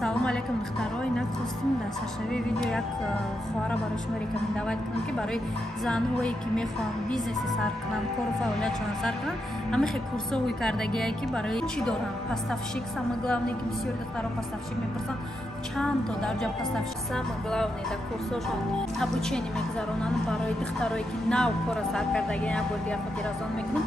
салому алайкум духтаро инак хостем дар саршавии видео як э, хоҳара барои шумо рекомендовать кунам ки барои занҳое ки мехоҳанд бизнесе сар кунанд кору фаъолиятшона сар кунанд ҳамихе курсови кардагие ки барои чӣ доранд паставщик самое главное ки бисёри духтаро паставщик мепурсанд. Чанд то дарҷа паставщик самое главное дар курсошон обучение мегузаронанд барои духтарое ки нав кора сар кардагие як бори дигар хотиразон мекунанд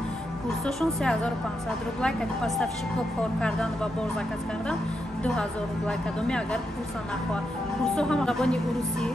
курсошон се ҳазору панҳсад рубла кади паставщикҳо кор кардан ва бор заказ кардан ду ҳазор рубла кадоме агар курса нахоҳад курсо ҳама забони урусӣ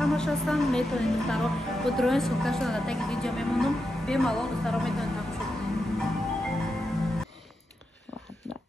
ҳамаш ҳастанд метавонед духтаро бо дроен сӯка шуда дар таги видео мемонам бемалол духтаро метавонед тамошо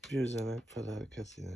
Бюзанак подаркатина.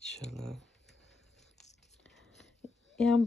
Чала. Ям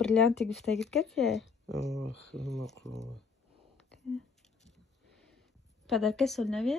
पदर के सोलनवी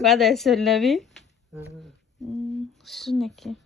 Guarda esse olho, não vi? Şuradaki.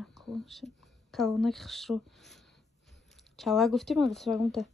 Aklım şey. Kalına kışru. Çala gufti mi gufti bagum da.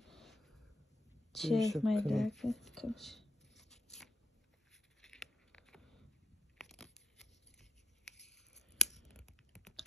Çekmeyi de. Kamış.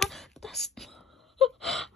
Ah, das mı?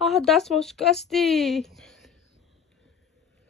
Ah, das mı? Kasti.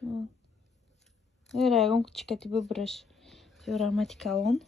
Era un chica tipo brush. Programática on.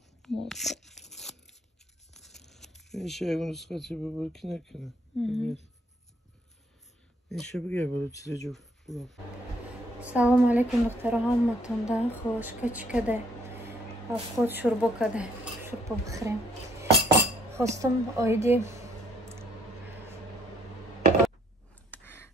Еще я говорю, скажи, бы был кинекина. Еще бы я был чизежу. Салам алейкум, доктор Амматунда. Хошка чикаде. Афход шурбокаде. Шурбо бахрем. Хостом ойди.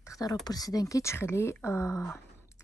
Доктор Апурсиденки чихали.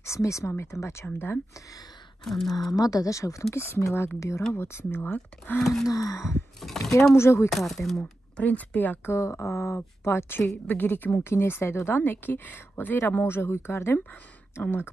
Духтаро пурсидем ки чӣ хеле смес ман метам бачамда ма дадаша гуфтам ки смилак биёра вот смилак ирам уже ҳуй кардем мо. Принципе як пачи бигирӣ ки мумкин нестай додан не ки ҳозир ира мо уже ҳуй кардем.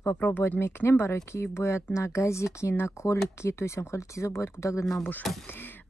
Попробовать мекунем барое ки бояд на газики на колики то есть хеле чизо бояд кудак да набошад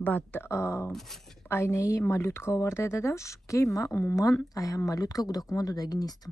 баъд айнаи малютка оварда дадаш ки ма умуман малютка кудакума додагӣ нестам.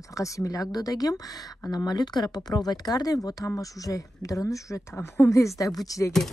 Фақат симилак додагим ана малюткара попробовать кардем вот ҳамаш уже дронаш уже тамом нест дар бучидеге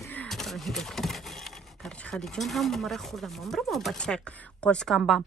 карчхалиҷон ҳам мара хӯрдам амбрама бача қорскамбам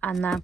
ана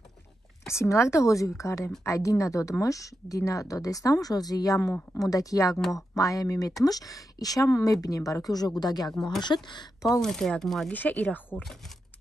симилакда ҳозир кардем. Ай дина додамаш дина додестамаш ҳозир як моҳ муддати як моҳ маая меметамаш ишам мебинем баро ки уже гудак як моҳа шуд полнито як моҳа диша ира хӯрд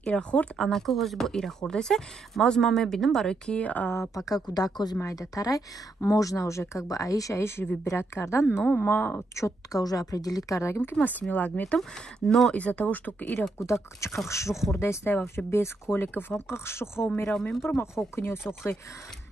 ира хӯрд анаку ҳози бо ира хӯрдаса маз ма мебинам барое ки пока кудак ҳози майдатарай можно уже как бы аиш аиш выбирать кардан но ма чётко уже определить кардагим ки ма симилак метам но из-за того что ира кудак чиқа хушру хӯрдастай вообще без коликов ҳамқа хушру хов мера мебурма хов кунё сохи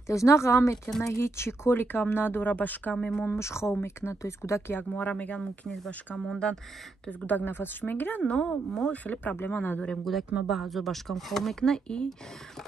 то есть на ғам метена ҳичи коликам надора ба шика мемон муш хов мекуна то есть гудак як моҳара меган мумкин нест ба шика мондан. То есть гудак нафасаш мегирад но мо хеле проблема надорем. Гудаки ма ба ҳазор ба шикам хов мекуна и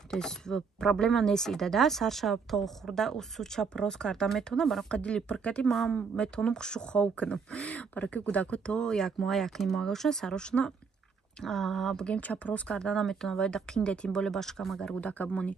то есть проблема нест идада сарша то хӯрда усу чап рост карда метавона бароқа дили пиркади ман метавонам хушу хов кунам. Баро ки гудако то як моҳа якним моҳа гошна сарошона бигем чап рост карда наметавона вай да қиндетим боле ба шикам агар гудака бимонӣ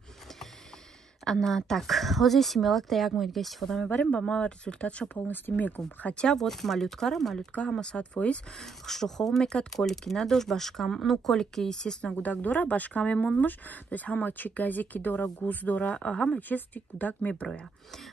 ана так ҳозир симилакта як моҳ дига истифода мебарем. Ба ма результатша полностью мегум. Хотя вот малюткара малютка ҳама сад фоиз. Хушрухов мекард колики надошт ба шкам ну колики естественно гудак дора ба шкам мемондмуш. То есть ҳама чи газики дора гуз дора ҳама чиз гудак меброя.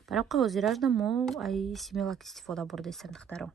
Бароқа ҳозиражда мо ай симилак истифода бурдестем духтаро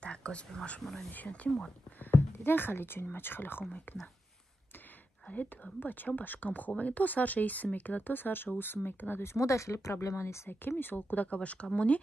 так ҳозир бема шуморо нишонтим. Диден хали ҷонима чи хеле хуб мекунад бача башкам хуб. То сарша ис мекунад то сарша ус мекунад. То есть мода хеле проблема неста ки мисол кудака башкам монӣ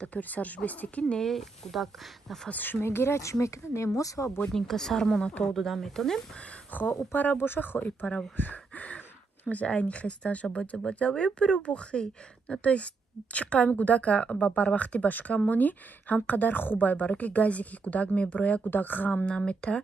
датори сарш бести ки не кудак нафасаш мегирад чи мекунад? Не мо свободненько сармона тог додан метонем. Хо упара боша хо ипара боша. Айни хесташа баҷа мепуру бухӣ. Ну то есть чӣ қайм кудака ба барвақти башкам монӣ ҳам қадар хубай баро ки газе ки кудак меброяд кудак ғам намета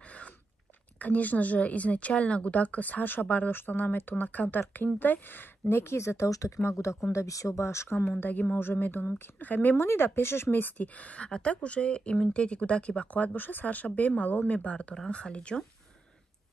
конечно же изначально гудак саша бардошта наметона камтар қиндай не ки из-за того что ки ма гудакомда бисёр ба шкам мондагӣ ма уже медонам ки мемонӣ дар пешаш местӣ а так уже иммунитети гудаки бақувват боша сарша бемалол мебардоранд халиҷон.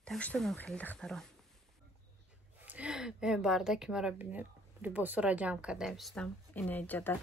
Так что мем хеле дахтаро бардаки мара бинед либосора ҷамъ карда истам инаҷада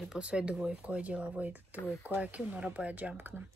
либосҳои двойкои деловои двойкоя ки онора бояд ҷамъ кунам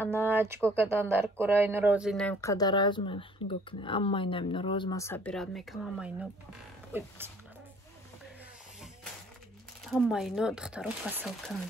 Она чико кадан дар кора ино рози ино инқадар аз мен нигоҳ кунед амма ино ино роз ман сабират мекунам. Амма ино амма ино духтаро пасалкан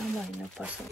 амма ино пасал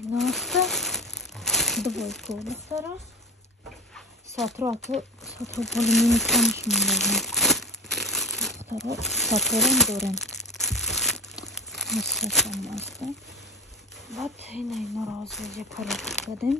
иноста двойку духтаро сатро ато сатро боли мемиканшмон духтаро саторам дорем мисашам аста баъд ина иноро озвоҷа палак кардем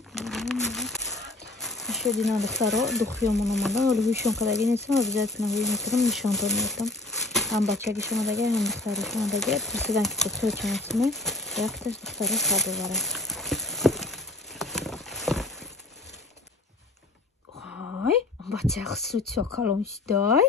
шуд ина духтаро духиёмон омадан вале ҳуйшон кадаги нестам обязательно ҳуй мекардам нишонтон меётам ҳам бачагиш омадаги ҳам духтариш омадаги пурсидан ки духтаро чамасиме якташ духтаро сад оварад ой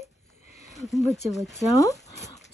бача хусрутсо каломшидай бача бача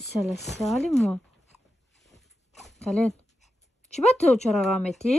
сала салимо кален чӣ ба ту чорағам метӣ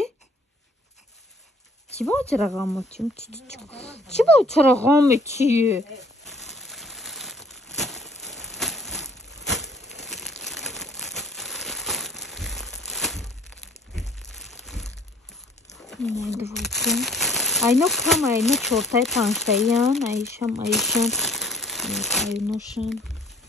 Kaynoşam.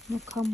Makam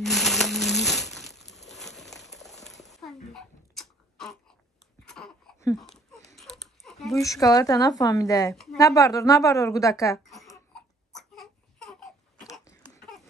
Bu şokolata na famide. Ne bardor, ne bardor gudaka.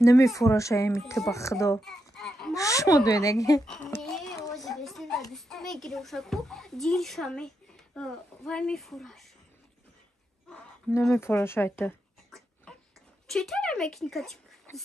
Ne mi furaşayım ki bakıdo. Şunu dönege. Üstüme giriyor şaku. Değil şame. Vay mi furaş. Ne mi furaşaydı? Çetin намефурашай ты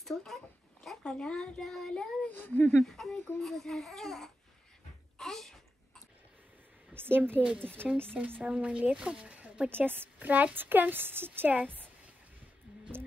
Всем привет, девчонки, всем салам алейкум. Вот я с братиком сейчас.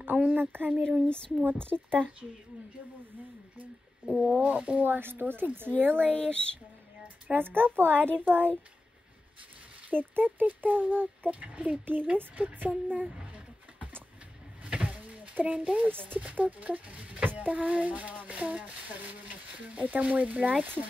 А он на камеру не смотрит, да? О, о, а что ты делаешь? Разговаривай. Это петалока, влюбилась пацана тренды из ТикТока. Это мой братик.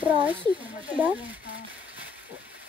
Братик, да?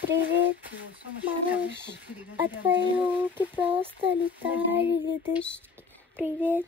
Привет, Марыш. От твоей руки просто летали ледышки. Привет.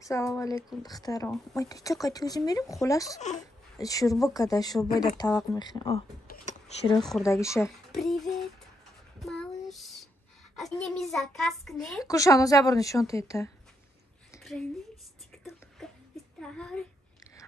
салом алейкум духтаром айтайчи qaytib bering xullas sho'rba kada sho'rba deb tavoq mehmon shiroi xurdagi sho'b привет А мне ми заказ кне? кушаноз ябор нишон тета.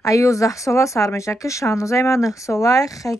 А ёздаҳ сола сар меша ки шанозаи ман нӯҳ сола хе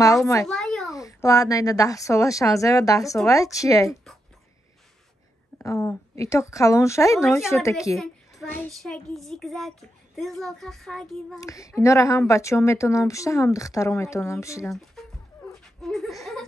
маълума Посылаю. ладно ина даҳ сола шанозаи ман даҳ сола чие ито калон шай но Ой, шо я таки? написан Твои шаги зигзаги. Ты злока хаги вам. инора ҳам бачаҳо метавонанд пушидан ҳам духтаро метавонанд пушидан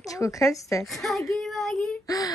чико касте Хаги ваги.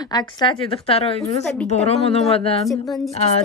а кстати духтаро имрӯз боромон омаданд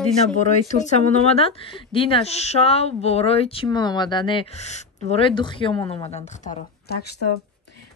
дина борои турсиямон омаданд дина шав борои чимон омаданд не борои духиёмон омаданд духтаро. Так что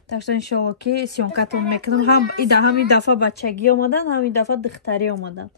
так что иншолло ки сёнкатон мекунам. Ҳам ида ҳамин дафъа бачагӣ омаданд ҳамин дафъа духтарӣ омаданд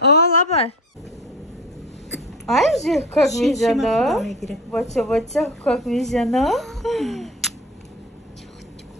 о лаба ай же как мизана бача бача как мизана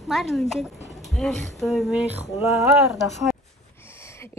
Марун, дед. эх той мехӯлар дафъа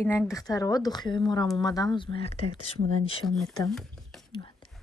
инак духтаро духиёи морам омаданд ӯзма якта якта шумода нишон метам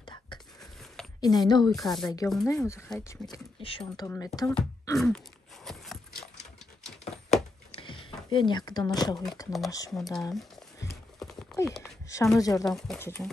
так. Ина ино ҳуй кардагӣ омада ҳозир хайч мекунем нишонтон метам. Биён як донаша ҳуй кунама шумода ой шаноз ёрдам кочаҷон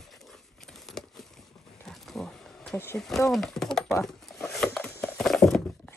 так во кашитон опа.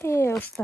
Э оста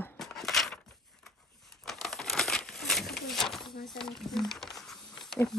Эх,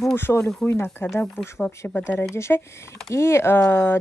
буш оли ҳуй накарда буш вообще ба дараҷашай и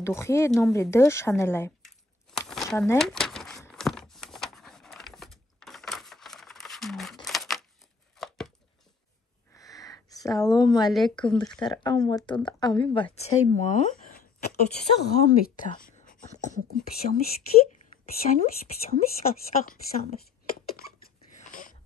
духи номри д шанелай. Шанел салому алейкум духтар аматон ами бачаи ма? Чеса ғам мета пишамишки пишаниш пишамиш шах пишамиш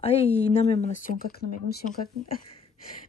ай намемона сёнка кунам мегум сёнка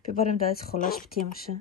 бибарем дадаси холаш битемаша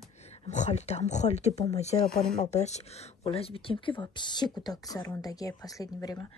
Мухалита, мухалита, помазера барим образ. Улаз битим ки вообще куда гзарондагия последнее время.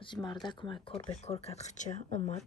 Ози мардак май кор бекор кард хича омад.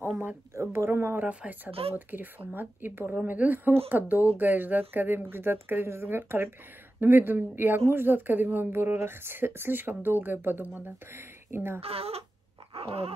омад боро ма рафай садовод гирифт омад и боро медон ҳамақа долго ждат кардем ждат кардем қариб намедум як моҳ ждат кардем ами борора слишком долго бад омадан ина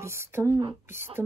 бистум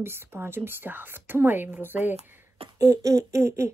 бисту панҷум бисту ҳафтума имрӯза э э э э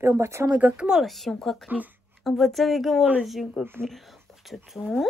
Beom facciamo i guacamole un cockney. Non facciamo i guacamole un cockney. Faccio tu.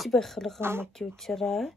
Ci becco come chiucciare.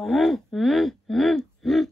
Mm, mm, mm, mm.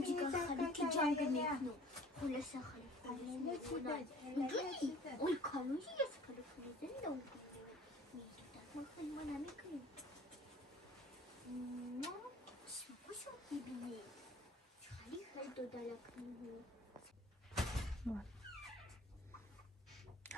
ديك الخليط اللي جنب الماكنة كل سخن ودوني والقانون يسكر في الزندة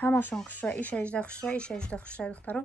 همشون خشرا ایش اجده خشرا ایش اجده خشرا دخترو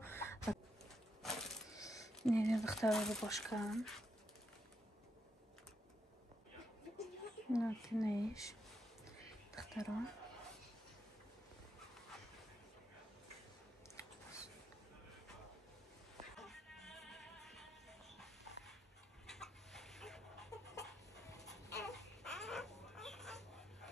نیره دخترو رو باش کنم نعرف نعيش تختارون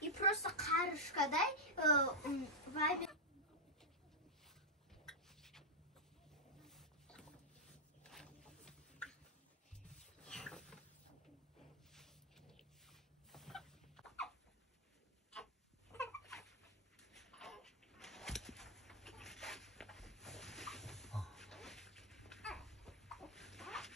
И просто карышкадай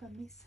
para missa.